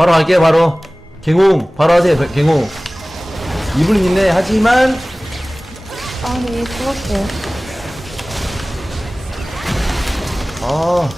바로 갈게요 바로 갱홍 바로 하세요 배- 갱홍 이블린 있네 하지만 아, 네, 죽었어요. 아 어?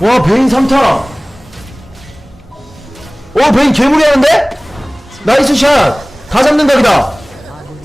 와 베인 3타 오 베인 개무리 하는데? 나이스 샷다 잡는 각이다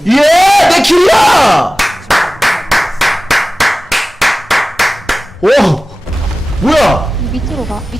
예! 내 킬이야! 오! 뭐야! 밑으로 가. 밑,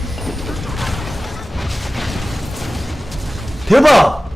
대박!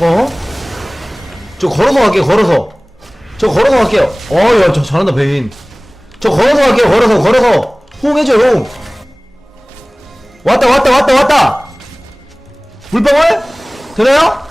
어? 저 걸어서 갈게요, 걸어서. 저 걸어서 갈게요. 어, 야, 저 잘한다, 베인. 저 걸어서 갈게요, 걸어서, 걸어서. 호응해줘, 호응. 왔다, 왔다, 왔다, 왔다! 물방울? 되나요?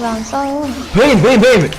왜 안 싸워? 베인, 베인, 베인!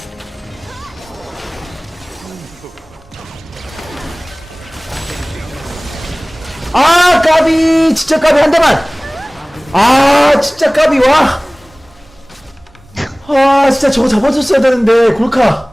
까비! 진짜 까비 한 대만! 아, 진짜 까비, 와! 아, 진짜 저거 잡아줬어야 되는데, 골카.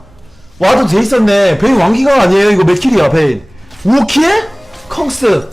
와도 돼 있었네. 베인 왕기가 아니에요. 이거 몇 킬이야, 베인? 5킬? 컹스.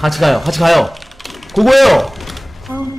같이 가요, 같이 가요. 싸워.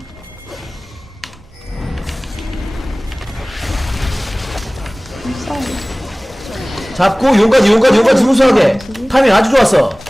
잡고 용까지 용까지 용까지 스무스하게 타이밍 아주 좋았어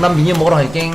난 미니언 먹으러 갈게.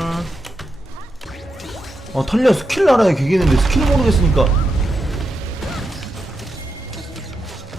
어 털려. 스킬 알아야 개기는데 스킬 모르겠으니까.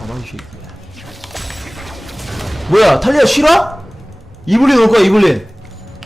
아만 씨 뭐야 탈리아 싫어? 이블린 올 거야 이블린.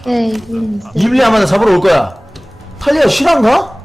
네, 이블린 있어요. 이블린 아마 나 잡으러 올 거야. 탈리아 실한가?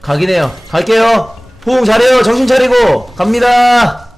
가긴 해요. 갈게요. 호응 잘해요. 정신 차리고. 갑니다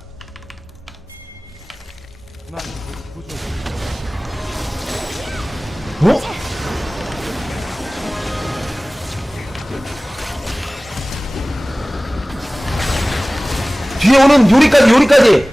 뒤에 오는 요리까지 요리까지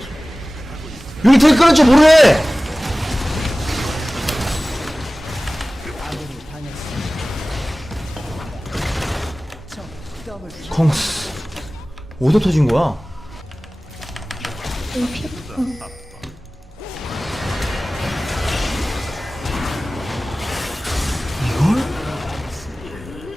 요리 되게 끊을 줄 모르네 컹스 어디서 터진 거야? 어.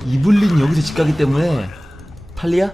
이블린 여기서 집 가기 때문에 탈리야?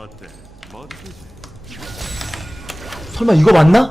어때? 멋지지? 설마 이거 맞나?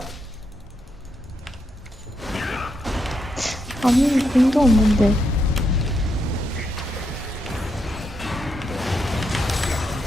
아무 공도 없는데.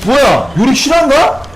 뭐야 요리 실한가?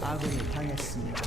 아군이 당했습니다.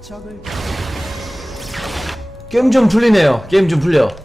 적을 게임 좀 풀리네요 게임 좀 풀려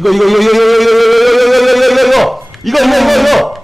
이거 이거 이거 이거 이거 이거 이거 이거 이거 이거 이거 이거 이거 이거 이거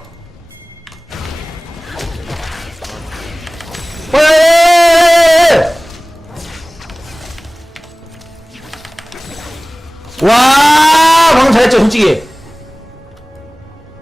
와 방금 잘했죠 솔직히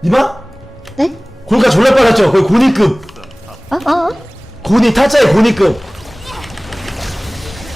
니마? 네? 골가 졸라 빨랐죠 거의 고니급 아, 아, 아? 고니 타짜의 고니급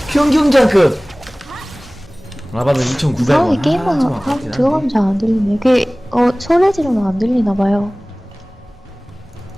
평균장급 라바는 2,900원 이상하게 게임만 하고 들어가면 잘 안 들리네. 그게, 어, 소리 지르면 안 들리나 봐요.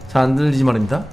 잘 안 들리지 말입니다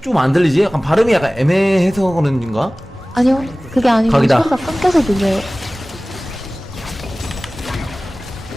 좀 안 들리지? 약간 발음이 약간 애매해서 그런가? 아니요, 그게 아니고 각이다. 소리가 끊겨서 들려요.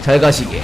잘 가시게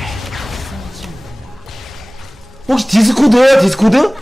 혹시 디스코드예요 디스코드?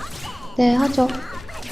네, 하죠.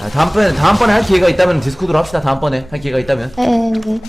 아, 다음번에 다음번에 할 기회가 있다면 디스코드로 합시다 다음번에 할 기회가 있다면 네, 네, 네.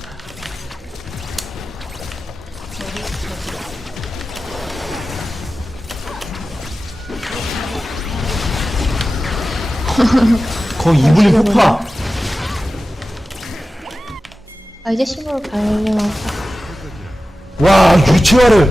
거의 이블린 폭파 아, 이제 심으로 가려나. 와 유치화를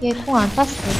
얘공안 땄어요.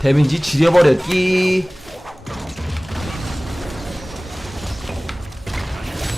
데미지 지려버렸기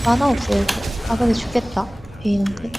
만화 없어요. 이거. 아, 근데 죽겠다. 베인한테.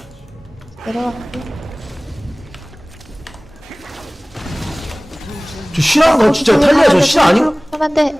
내려갈게. 저 실화인 거 진짜 탈리아 저 실화 안 돼.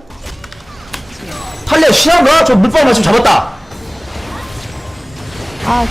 탈리아 실한가? 저 물방 맞춤 잡았다 아.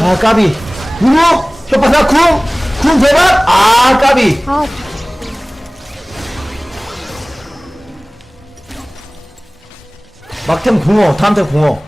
아 까비 우노 혓바닥 궁! 궁 대박! 아 까비 아, 막템 궁어 다음 템 궁어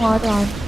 맞아. 안.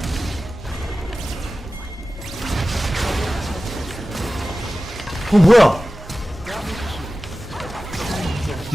어 뭐야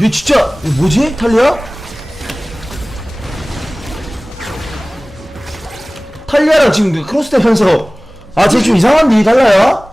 얘 진짜 이거 뭐지 탈리아? 탈리아랑 지금 그 크로스텝 현서 아쟤 좀 이상한데 달라요?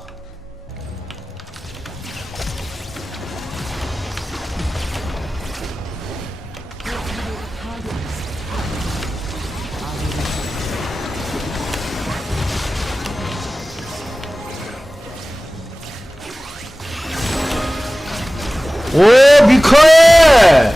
오 미카엘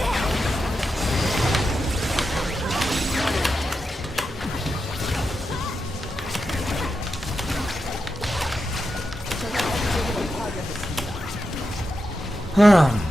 흠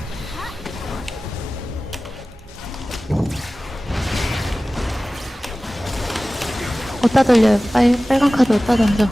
어디다 돌려요? 빨, 빨간 카드 어디다 던져?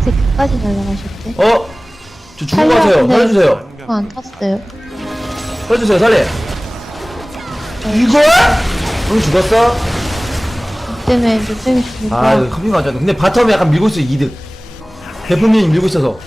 이제 끝까지 날아가셨대. 어? 저 같아요 근데- 살려주세요 어, 안 탔어요. 살려주세요 살리 이걸? 응 죽었어? 때문에 죽는 아 거야. 이거 커피가 안 좋네 근데 바텀에 약간 밀고 있어 이득 대표님이 밀고 있어서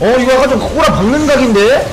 어 이거 약간 좀 꼬라 박는 각인데?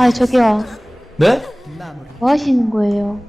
아, 저기요. 네? 뭐 하시는 거예요?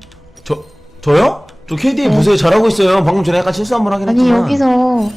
저 저요? 저 KD 네. 보세요 잘하고 있어요 방금 전에 약간 실수 한 번 하긴 아니, 했지만 여기서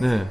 네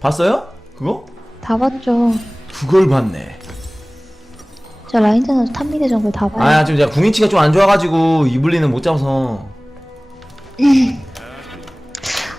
봤어요? 그거? 다 봤죠. 그걸 봤네 저 라인전에서 탑미드 정글 다 봐요. 아 지금 제가 궁인치가 좀 안 좋아가지고 이블리는 못 잡아서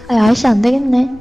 아, 아이씨 안 되겠네.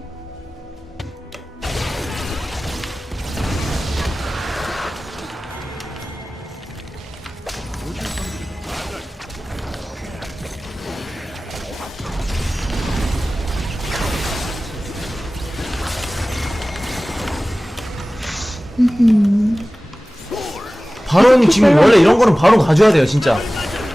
바론이 지금 원래 이런 거는 바론 가져야 돼요 진짜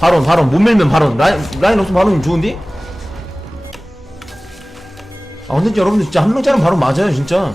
바론 바론 못 밀면 바론 라인 라인 없으면 바론 좋은디? 아 근데 여러분들 진짜 한 명짜리 바론 맞아요 진짜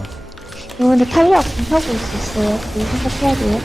이거 근데 탈리아 공하고 있었어요. 이거 생각해야 돼요.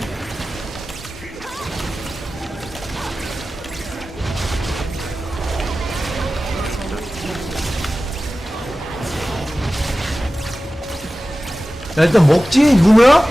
야 일단 먹지? 무무야?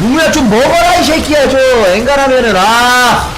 무무야? 좀 먹어라 이 새끼야 좀 엔간하면은 아야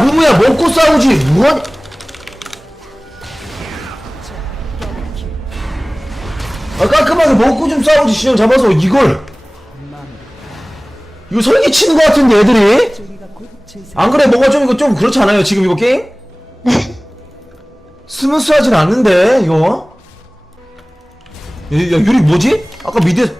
무무야 먹고 싸우지. 뭐하냐 아 깔끔하게 먹고 좀 싸우지 시정 잡아서. 이걸. 이거 설기 치는 거 같은데 애들이. 안 그래 뭐가 좀 이거 좀 그렇지 않아요 지금 이거 게임? 스무스하진 않는데 이거 야, 야 유리 뭐지? 아까 미드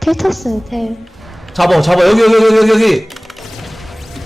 텔 탔어요, 텔. 잡아 잡아 여기 여기 여기 여기 여기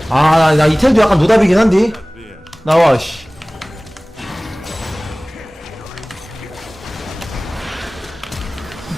아나 이 텔도 약간 노답이긴 한데 나와 씨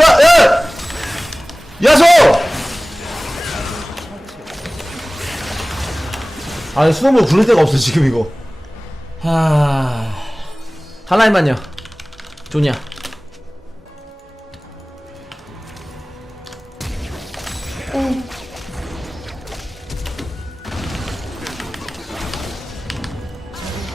야! 야! 야소! 아니 수돗물 부를 데가 없어 지금 이거 하... 하나만요 좋냐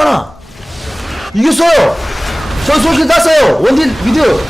잡았잖아. 이겼어요. 전 솔킬 땄어요. 원딜 미드.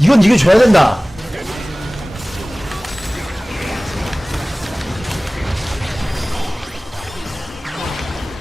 이건 이겨줘야 된다.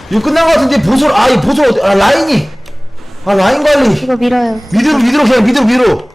이거 끝난 것 같은데 보소 아이 보소 어디- 아 라인이. 아 라인 관리. 이거 밀어요. 미드로 미드로 그냥 미드로 미드로.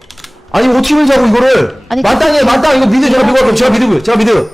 아니 어떻게 밀자고 이거를. 아니, 만땅이에요 만땅. 이거 미드 제가 밀고 갈게요. 제가 미드 제가 미드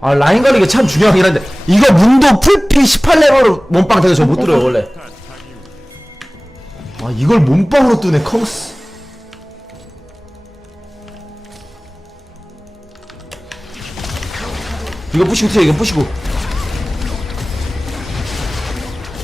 아 라인 걸리기 참 중요하긴 한데. 이거 문도 풀피 18레벨로 몸빵 돼서 저못 들어요 원래. 아 이걸 몸빵으로 뜨네 컹스. 이거 부시고 튀어 이거 부시고.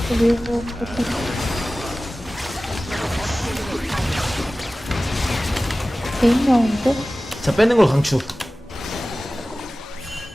그렇게 베인 나오는데? 자 뺏는 걸 강추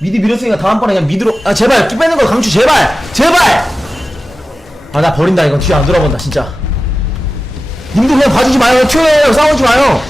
미드 밀었으니까 다음번에 그냥 미드로 아 제발 또 뺏는 걸 강추 제발 제발! 아 나 버린다 이건 뒤에 안 돌아본다 진짜. 님도 그냥 봐주지 마요 튀어요 싸우지 마요.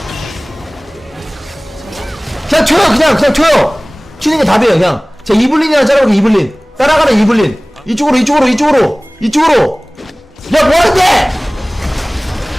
그냥 튀어요 그냥 그냥 튀어요. 튀는 게 답이에요 그냥. 자 이블린이랑 짜라볼게 이블린. 따라가는 이블린. 이쪽으로 이쪽으로 이쪽으로 이쪽으로. 야 뭐하는데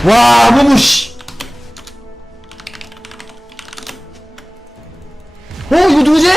와 무무 씨. 어? 이거 누구지?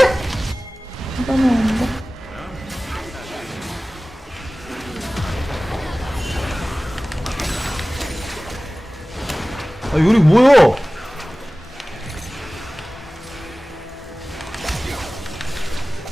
요리 뭐야?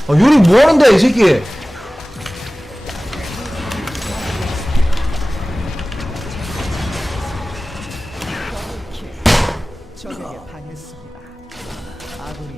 아 요리 뭐하는데 이 새끼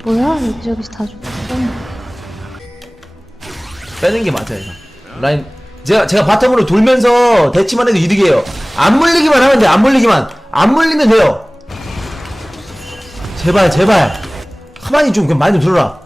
뭐야? 여기저기서 다 죽었어. 빼는 게 맞아요 이거 라인 제가 제가 바텀으로 돌면서 대치만 해도 이득이에요 안 물리기만 하면 돼안 물리기만 안 물리면 돼요. 제발 제발. 가만히 좀 그냥 많이 좀 들어라.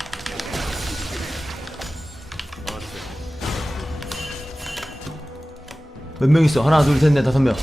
몇 명 있어? 하나 둘 셋 넷 다섯 명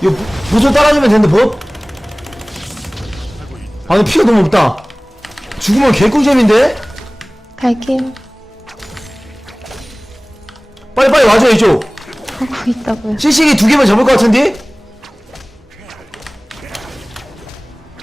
이거 보- 보조 따라주면 되는데 보 아, 근데 피가 너무 없다. 죽으면 개꿀잼인데? 갈게요. 빨리빨리 와줘, 이쪽. 하고 있다고요. CC기 두 개만 잡을 것 같은데?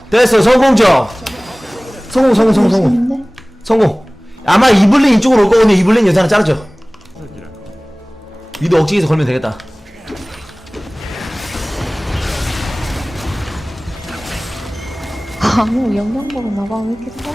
됐어, 성공적. 성공, 성공, 성공, 성공. 성공. 아마 이블린 이쪽으로 올 거거든요. 이블린 여자 하나 자르죠. 위도 억지에서 걸면 되겠다. 아무 영양 먹었나 봐. 왜 이렇게 써?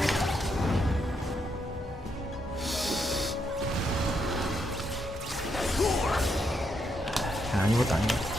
아, 아닌 것도 아닌 것 같아.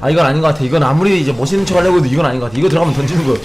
아, 이건 아닌 것 같아. 이건 아무리 이제 멋있는 척 하려고 해도 이건 아닌 것 같아. 이거 들어가면 던지는 거.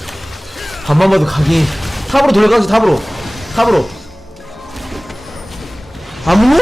반만 봐도 각이. 탑으로 돌려가지, 탑으로. 탑으로. 아무?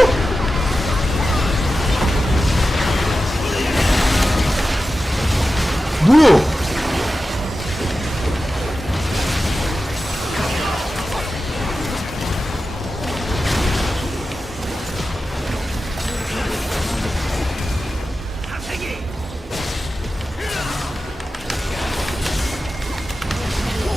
뭐야?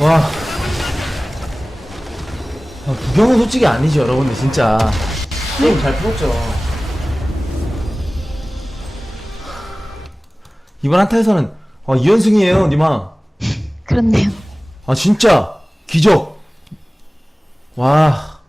와. 아, 구경은 솔직히 아니죠, 여러분들, 진짜. 게임 잘 풀었죠. 이번 한타에서는, 아, 2연승이에요, 니마. 그렇네요. 아, 진짜. 기적. 와.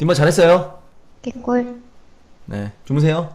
니마 잘했어요. 개꿀. 네. 주무세요.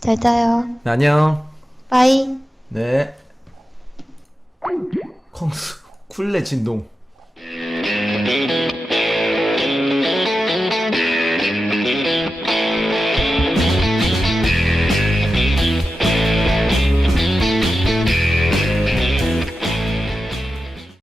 잘 자요. 네, 안녕. 빠이. 네. 콩스. 쿨레 진동. Thank you.